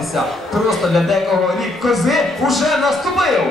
хвилюватися. Просто для декого рік кози уже наступив.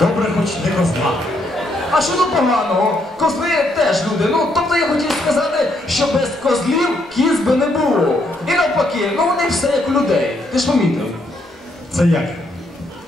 Добре, хоч не козла. А що тут поганого? Козли теж люди. Ну, тобто я хотів сказати, що без козлів кіз би не було. І навпаки, ну вони все як у людей. Ти ж помітив. Це як?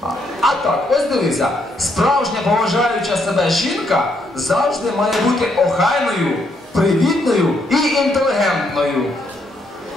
А, а так, ось дивися, справжня поважаюча себе жінка завжди має бути охайною, привітною і інтелігентною.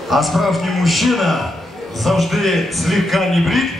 А справжній мужчина завжди слегка небрит,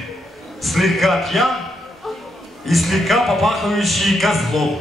слегка п'ян і слегка попахуючий козлом.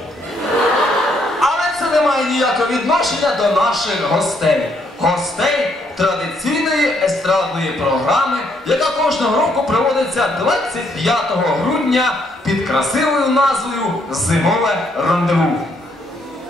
Але це не має ніякого відношення до наших гостей. Гостей традиційної естрадної програми, яка кожного року проводиться 25 грудня під красивою назвою Зимове рандеву.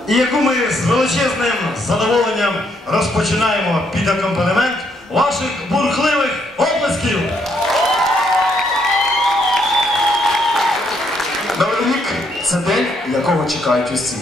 І яку ми з величезним задоволенням розпочинаємо під акомпанемент ваших бурхливих оплесків. Новий рік це день, якого чекають усі.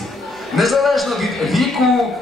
Незалежно від віку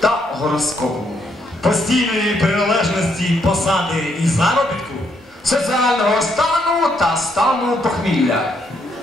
та гороскопу, Постійної приналежності посади і заробітку. соціального стану та стану похмілля.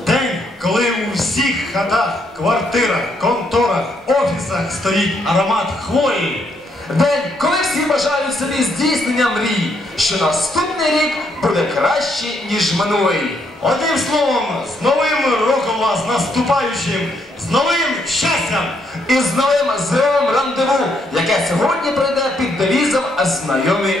День, коли у всіх хатах, квартирах, конторах, офісах стоїть аромат хвої. День, коли всі бажають собі здійснення мрій, що наступний рік буде краще, ніж минулий. Одним словом, з новим роком вас наступаючим, з новим щастям! І з новим зимовим рандеву, яке сьогодні прийде під девізом знайомі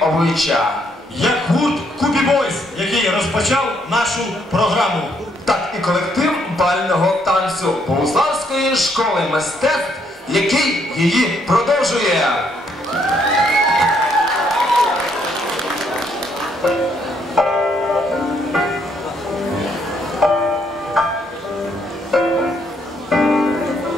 обличчя. Як гурт Кубі Бойс, який розпочав нашу програму. Так і колектив бального танцю Богуславської школи мистецтв, який її продовжує. Woo!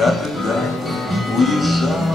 когда-то уезжал.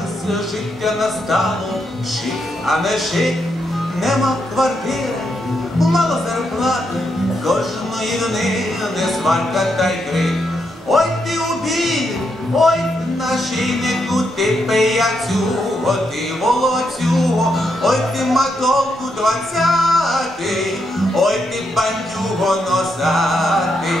молодцю, ой ти маколку двадцятий, ой ти бандюго носатий.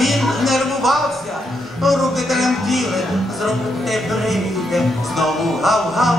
Він нервувався, руки тремтіли, з зробив не привіде, знову гав-гав,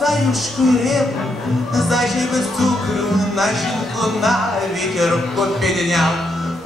заюшку рибу, зайчий без цукру, на жінку навіть руку підняв.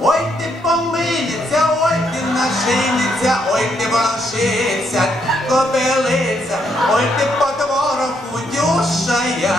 Ой ти помиліться, ой ти нашиниться, ой ти ворошиться, копилиться, ой ти потвор худющая,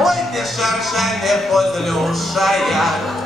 ой ты шарша не позлющая.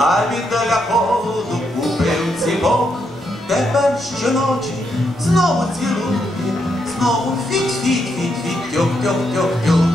А від доля холоду купив цілок, тепер щоночі знову цілує знову фіть-фіть-фіть-фіть, тьох-тьох-тьох-тьох.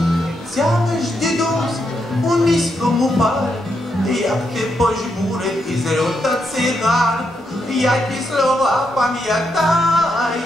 Тянеш дідусь у міському парку, як ти пожмурив із рота цигарку, я ті слова пам'ятаю,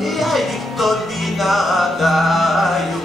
я їх тобі нагадаю.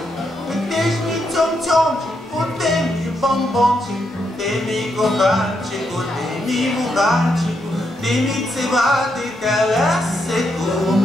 Ти ж мій цьом-цьомчику, ти мій бомбончик, ти мій коханчику, ти мій вуганчику, ти мій циватий телесику,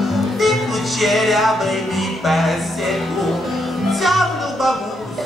Мій песику, цявлю бабусю,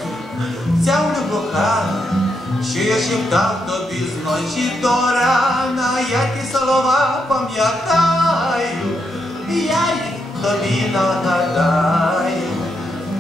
цявлю кохана, що я шептав тобі зночі до рана, я ті слова пам'ятаю, я їх тобі нагадаю.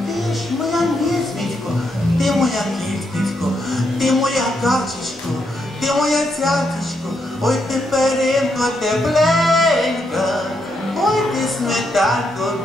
Ти ж моя місвічко, ти моя кістечко, ти моя качечко, ти моя цяточко, ой ти перинко тепленька, Oi, this metal could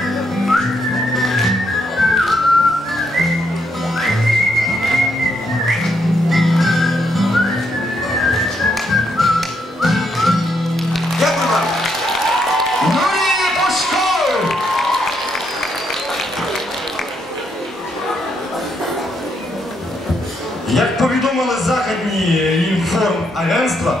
повідомили західні інформагентства,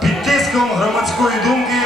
під тиском громадської думки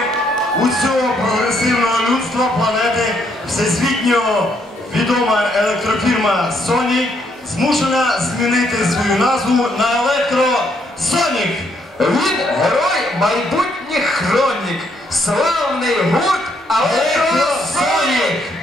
усього прогресивного людства планети всесвітньо відома електрofірма Sony змушена змінити свою назву на електросонік. Він герой майбутніх хронік, славний гурт Електросонік!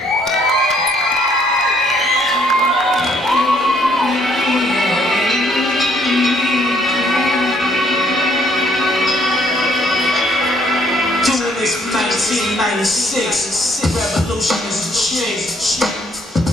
1996. Revolution is a change.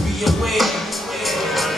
Be aware.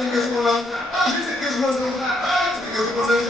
niggas when I, these niggas hustling, these niggas hustling,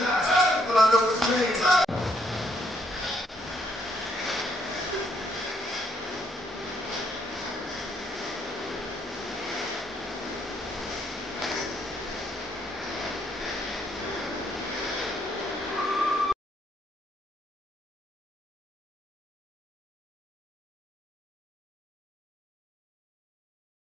But I know it's pain.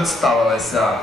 Представилися.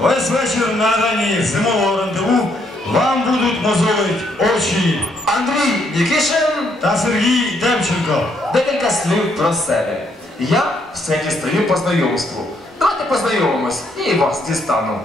Весь вечір на ранні зимового рандеву вам будуть мозолить очі Андрій Нікішин, та Сергій Демченко. декілька слів про себе. Я все дістаю по знайомству. Давайте познайомимось і вас дістану.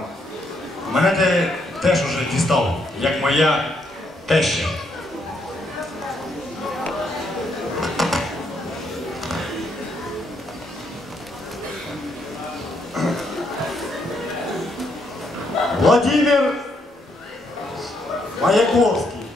Мене ти теж уже дістав, як моя теща. Владимир Маяковский.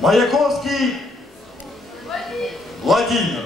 Маяковский Владимир.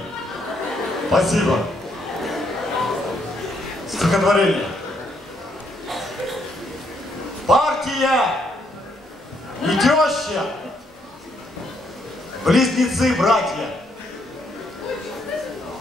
Спасибо. Стихотворение. Партия и теща, близнецы-братья,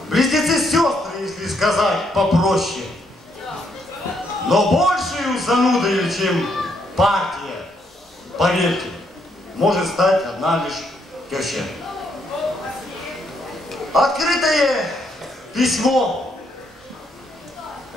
близнецы-сестры, если сказать попроще. Но большую занудою, чем партия, поверьте, может стать одна лишь теща. Открытое письмо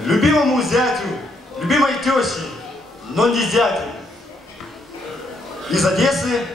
любимому зятю, любимой теще, но не зятю. Из Одессы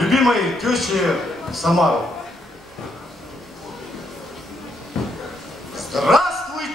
любимой теще Самару. Здравствуйте,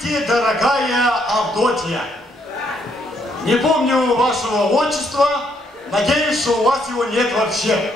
дорогая Авдотья! Не помню вашего отчества, надеюсь, что у вас его нет вообще.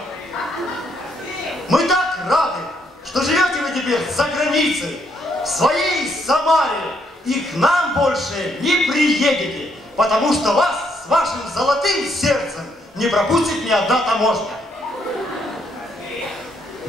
Мы так рады, что живете вы теперь за границей, в своей Самаре, и к нам больше не приедете, потому что вас с вашим золотым сердцем не пропустит ни одна таможня.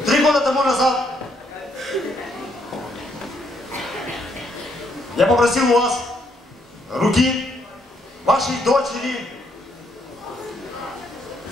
Три года тому назад я попросил у вас руки вашей дочери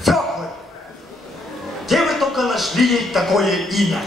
Феклы. Где вы только нашли ей такое имя?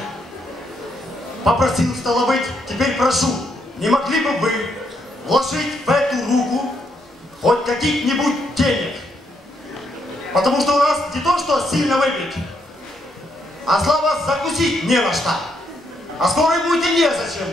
Попросил, стало быть, теперь прошу, не могли бы вы вложить в эту руку хоть каких-нибудь денег? Потому что у нас не то, что сильно выпить, а слава закусить не на что. А скоро и будет и незачем.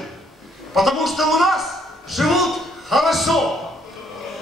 Потому что у нас живут хорошо,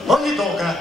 но недолго.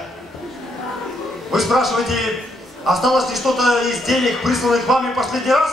Вы спрашиваете, осталось ли что-то из денег, присланных вами последний раз?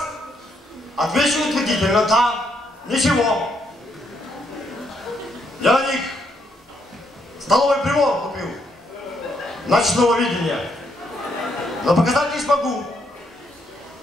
Отвечу утвердительно, да, ничего. Я на них столовый прибор купил, ночного видения. Но показать не смогу,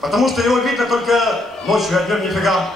потому что его видно только ночью, а днем нифига.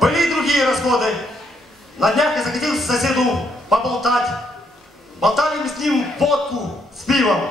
Были и другие расходы. На днях я захотел соседу поболтать. Болтали мы с ним водку с пивом.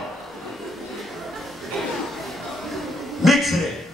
В миксере.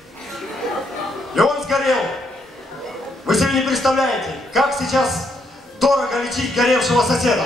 И он сгорел. Вы себе не представляете, как сейчас дорого лечить горевшего соседа.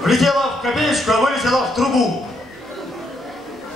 Влетела в копеечку, а вылетела в трубу.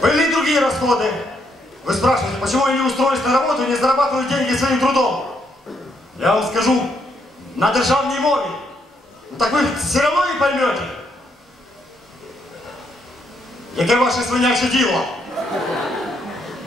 Были и другие расходы. Вы спрашиваете, почему я не устроюсь на работу и не зарабатываю деньги своим трудом? Я вам скажу, на державній мові. Ну так ви все равно не поймете. Яке ваше свиняче діло?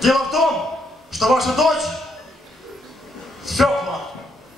Дело в том, что ваша дочь Фёкла,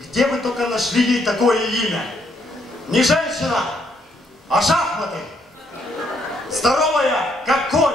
где вы только нашли ей такое имя? Не женщина, а шахматы. Здоровая, как конь,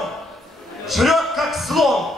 жрет, как слон,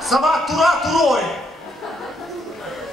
сама тура турой,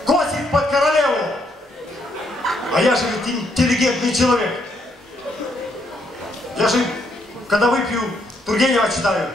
косит под королеву. а я же ведь интеллигентный человек. Я же, когда выпью, Тургенева читаю.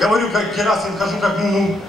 Говорю, как Герасим, хожу, как Муму.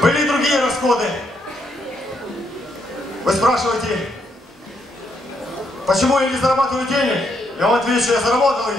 Были другие расходы. Вы спрашиваете, почему я не зарабатываю денег? Я вам отвечу, я заработал их.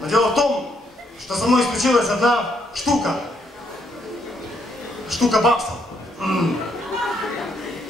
Но дело в том, что со мной случилась одна штука. Штука баксов.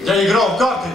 Я играл в карты,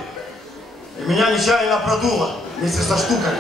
и меня нечаянно продуло вместе со штукой.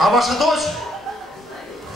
А ваша дочь,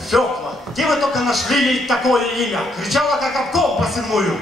Фёкла, где вы только нашли ей такое имя? Кричала как обком посыльную.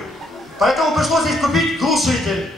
Поэтому пришлось ей купить глушитель.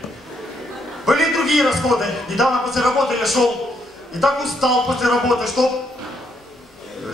Были другие расходы. Недавно после работы я шел и так устал после работы, что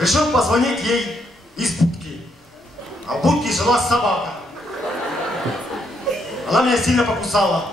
решил позвонить ей из будки. А в будке жила собака. Она меня сильно покусала.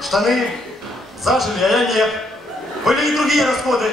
Штаны зажили, а я нет. Были и другие расходы.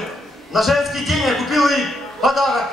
На женский день я купил ей подарок.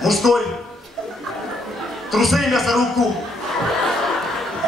Мужской. Трусы и мясорубку.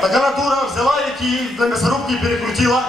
Так она дура взяла их и на мясорубке перекрутила.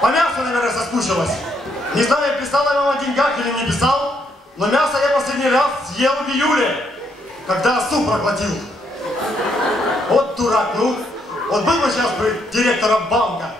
По мясу, наверное, соскучилась. Не знаю, писал я вам о деньгах или не писал, но мясо я последний раз съел в июле, когда суп проглотил. Вот дурак, ну. Вот был бы сейчас бы директором банка.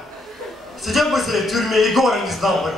Сидел бы себе в тюрьме и горы не знал бы.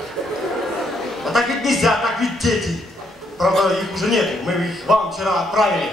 А так ведь нельзя, так ведь дети. Правда, их уже нет. Мы их вам вчера отправили.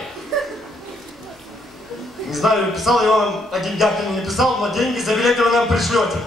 Не знаю, писал я вам о деньгах или не писал, но деньги за билеты вы нам пришлете.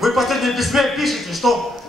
Вы в последнем письме пишете, что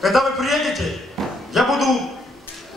когда вы приедете, я буду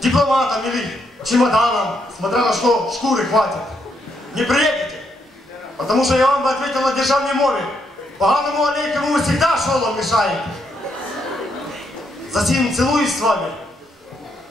дипломатом или чемоданом, смотря на что шкуры хватит. Не приедете, потому что я вам бы ответил на державной мове. Поганому алейкому всегда шолом мешает. Затем целуюсь с вами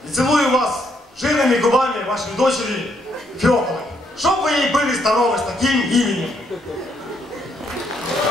и целую вас жирными губами вашей дочери Феоклы. Чтоб вы ей были здоровы с таким именем.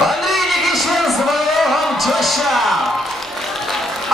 Андрій Нікішин з Вологом Тьоща.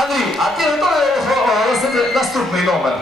Андрій, а ти готовий оголосити наступний номер?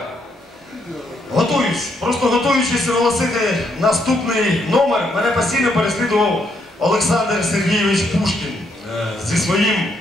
Готуюсь. Просто готуючись оголосити наступний номер, мене постійно переслідував Олександр Сергійович Пушкін е, зі своїм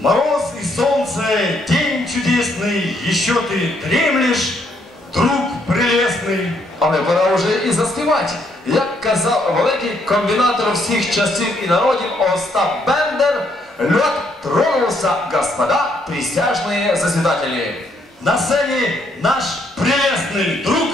Мороз і сонце, день чудесний, еще ти дремлеш, друг прелесний. Але пора вже і заспівати. Як казав великий комбінатор всіх часів і народів Остап Бендер, лед тронулся, господа присяжные заседатели. На сцені наш прелесний друг,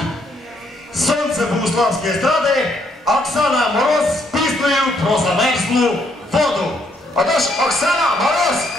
сонце Богуславської естради, Оксана Мороз з піснею про замерзлу воду. Отож, Оксана Мороз!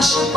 acha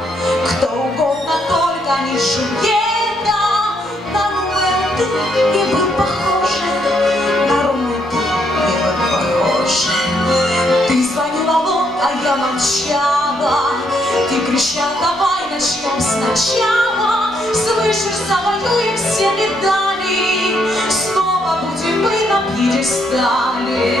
завоюем все медали. Снова будем мы на пьедестале.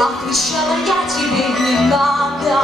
А кричала я тебе не надо.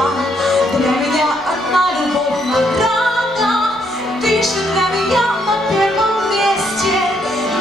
Для меня одна любовь награда. Ты же для меня на первом месте.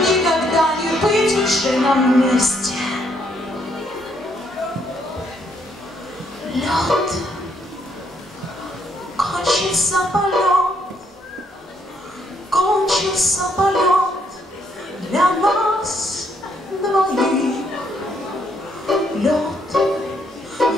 Никогда не быть уже нам вместе. Лед, кончился полет, полет для нас двоих. Лед,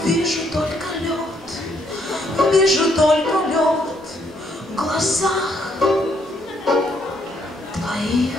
вижу только лед, вижу только лед в глазах твоих.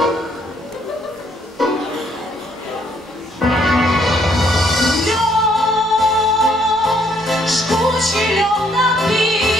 Лед, жгучий лед напит,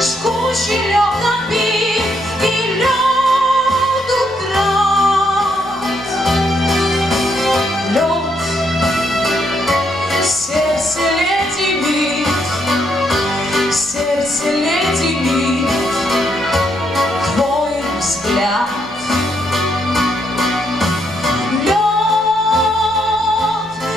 жгучий лед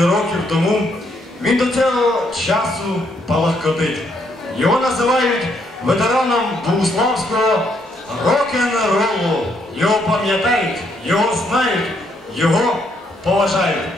16 років тому, він до цього часу палахкотить. Його називають ветераном Богуславського рок-н-ролу. Його пам'ятають, його знають, його поважають.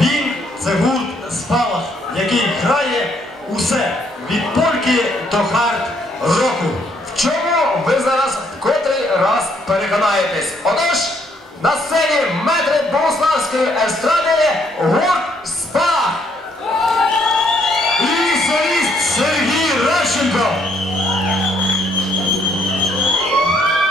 Він це гурт Спалах, який грає усе від польки до хард-року. В чому ви зараз в котрий раз переконаєтесь? Отож, на сцені метри Богуславської естради гурт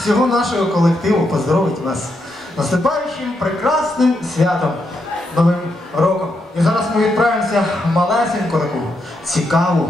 всього нашого колективу поздоровить вас наступаючим прекрасним святом Новим роком. І зараз ми відправимося в малесеньку таку цікаву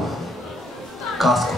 казку.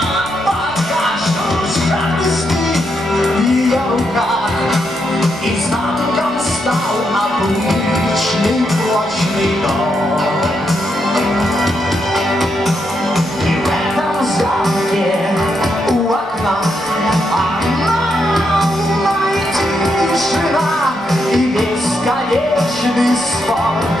should be spot.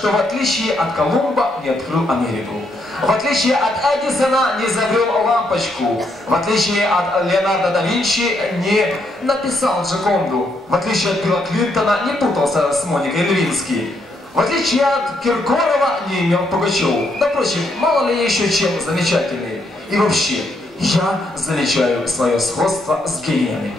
Что в отличие от Колумба не открыл Америку. В отличие от Эдисона не завел лампочку. В отличие от Леонардо да Винчи не написал Джаконду. В отличие от Билла Клинтона не путался с Моникой Левински. В отличие от Киркорова не имел Пугачеву. Да, впрочем, мало ли еще чем замечательный. И вообще, я замечаю свое сходство с гениями.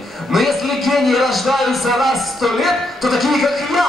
Но если гении рождаются раз в сто лет, то такие, как я,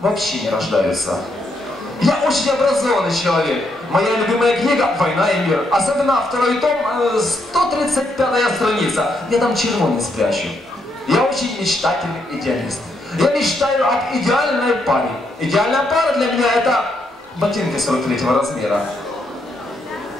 вообще не рождаются. Я очень образованный человек. Моя любимая книга «Война и мир». Особенно второй том, э, 135 страница. Я там червоный спрячу. Я очень мечтательный идеалист. Я мечтаю об идеальной паре. Идеальная пара для меня это ботинки 43 размера.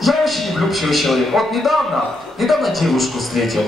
Я очень влюбчивый человек. Вот недавно, недавно девушку встретил.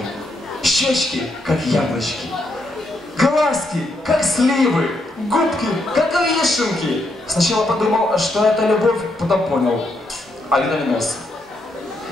Щечки, как яблочки. Глазки, как сливы. Губки, как вишенки. Сначала подумал, что это любовь, потом понял. Алина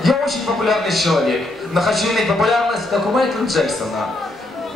Я очень популярный человек, хочу иметь популярность, как у Майкла Джексона.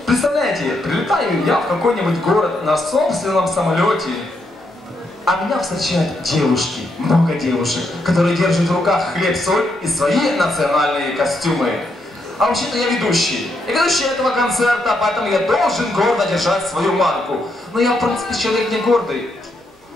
Представляете, прилетаю я в какой-нибудь город на собственном самолете, а меня встречают девушки, много девушек, которые держат в руках хлеб, соль и свои национальные костюмы. А вообще-то я ведущий. И ведущий этого концерта, поэтому я должен гордо держать свою марку. Но я, в принципе, человек не гордый.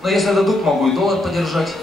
Но если дадут, могу и доллар подержать.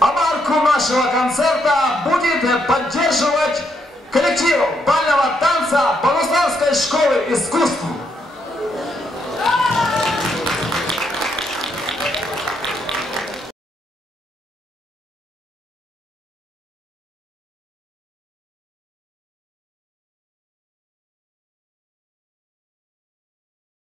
А марку нашего концерта будет поддерживать коллектив бального танца Богуславской школы искусств.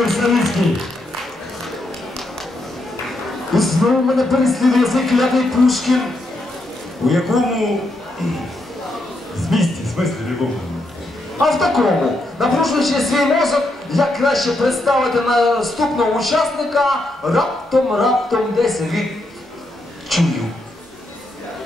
Керівник Ігор Савицький. І знову мене переслідує цей клятий Пушкін. У якому змісті, в смислі, в якому? А в такому, напружуючи свій мозок, як краще представити наступного учасника, раптом, раптом десь від чую.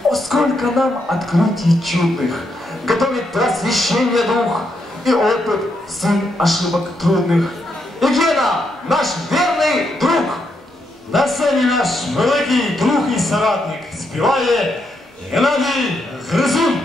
О, сколько нам открытий чудных, готовит просвещение дух и опыт сын ошибок трудных. И Гена, наш верный друг. На сцені наш великий друг и соратник співає Геннадій Гризун.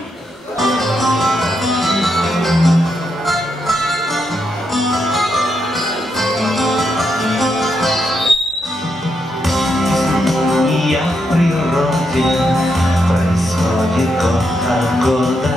Года,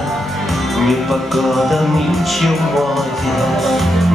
Непогода нынче в моде,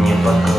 непогода.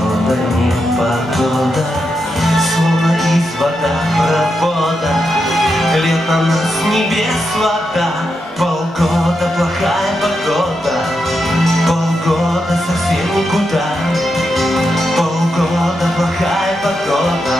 Небес вода, Полгода плохая погода, Полгода совсем никуда, Полгода плохая погода,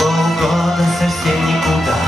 Полгода совсем никуда,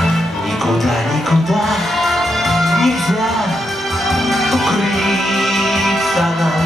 Никуда, никуда. Нельзя укрыться нам,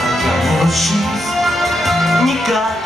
Протянет жизнь никак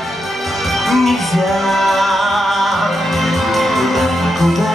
нельзя. Никуда, никуда,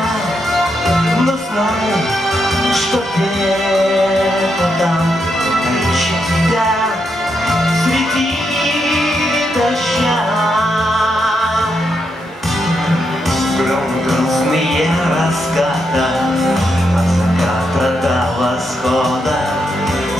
но знай, что где-то там ищет тебя среди дождя. Гром грустные раската От заката до восхода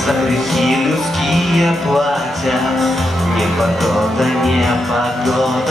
За грехи людские платя Непогода, непогода Не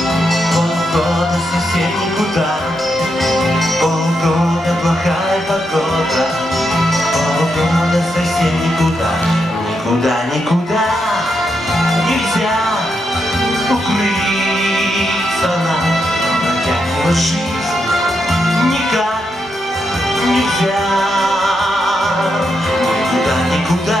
Никуда, никуда Но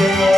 что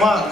зима,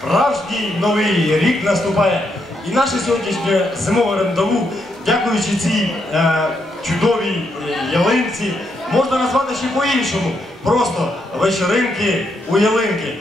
справжній новий рік наступає. І наше сьогоднішнє зимове рандеву, дякуючи цій е, чудовій е, ялинці, можна назвати ще по-іншому. Просто вечеринки у ялинки.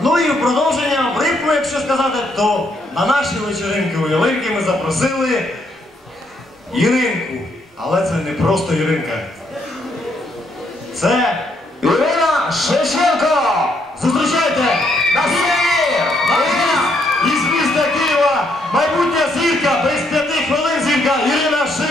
Ну і в продовження в рибку, якщо сказати, то на наші вечеринки у ялинки ми запросили Іринку. Але це не просто Іринка. Це Ірина Шевченко! зустрічайте На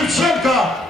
Ірина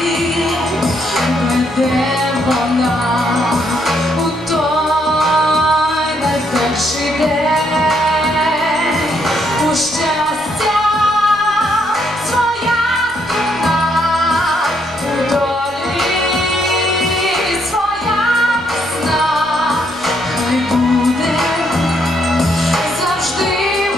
feel right there.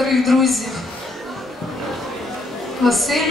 Старих друзів. Василю.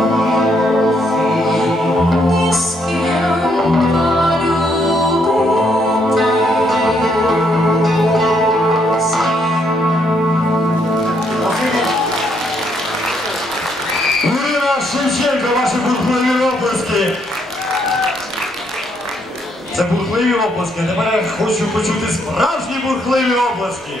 Оплески. Тепер я хочу почути справжні бурхливі оплески.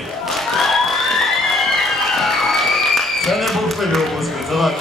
Це не бурхливі оплески, це так.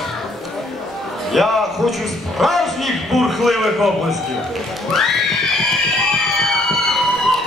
Я хочу справжніх бурхливих оплесків.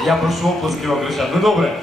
Я прошу оплесків вам кричати. Ну добре.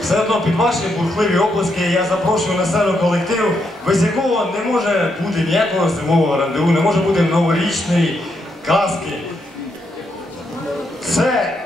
Все одно під ваші бурхливі оплески я запрошую на сцену колектив, без якого не може бути ніякого зимового рандеву, не може бути новорічної казки.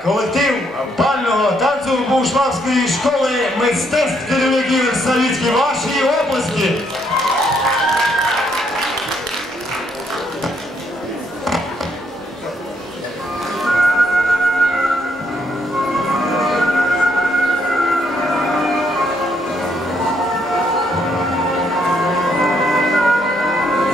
Це колектив бального танцю Богуславської школи мистецтв керівників Савіцькі. Ваші оплески!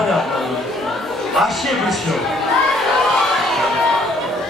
Понятно. А ще без що?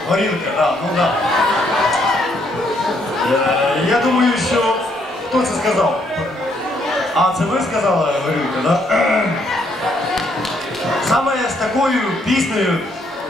Горілка, так, ну так. Е, Я думаю, що хто це сказав? А, це ви сказали горілка, так? Саме з такою піснею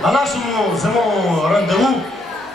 на нашому зимовому рандеву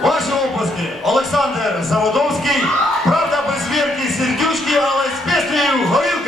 ваші обласки Олександр Заводовський, правда без вірки сердючки, але з піснею горілка.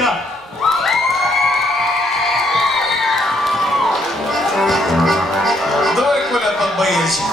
Подбоечек.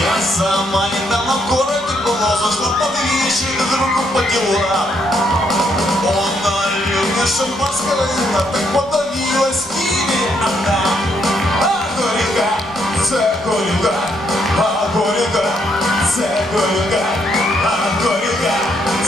Я сама недавно в городе была, зашла под вечер другу по делам. Он налил мне шампанского вина, так подавилась ими она. А горюга, це горюга, а горюга,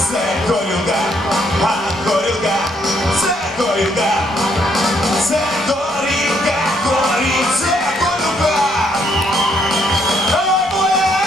це горюга, а горюга, це горюга, це горюга, горі, це горюга. Давай, Коля!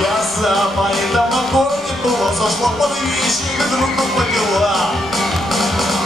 Я сама недавно в городе была, зашла под вечер к другу по делам.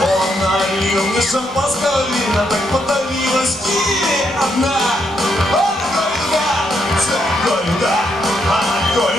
Он налил мне шампанского вина, так подавилась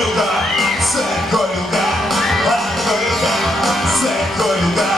горюга, це горюга, а горюга, це горюга,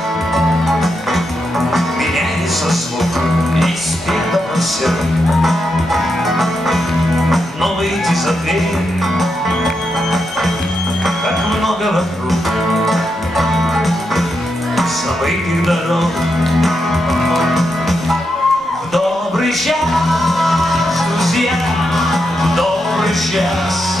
сейчас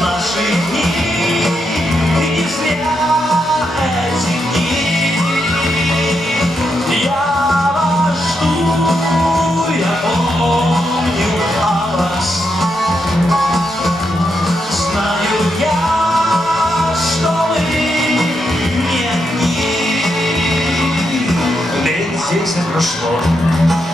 наши дни.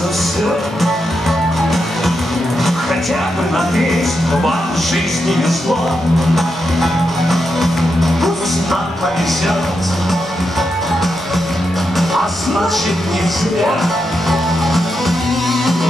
за все. Хотя бы надеюсь, вам жизни везло. Пусть нам повезет, а значит не зря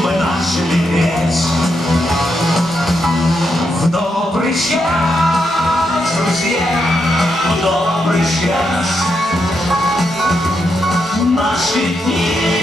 мы начали верить в добрый час, друзья, в добрый час наши дни.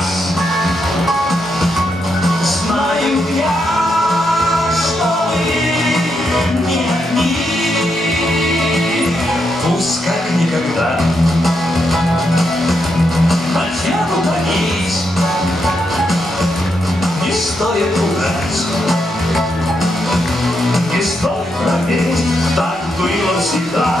навсегда.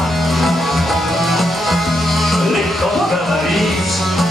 Легко говорить.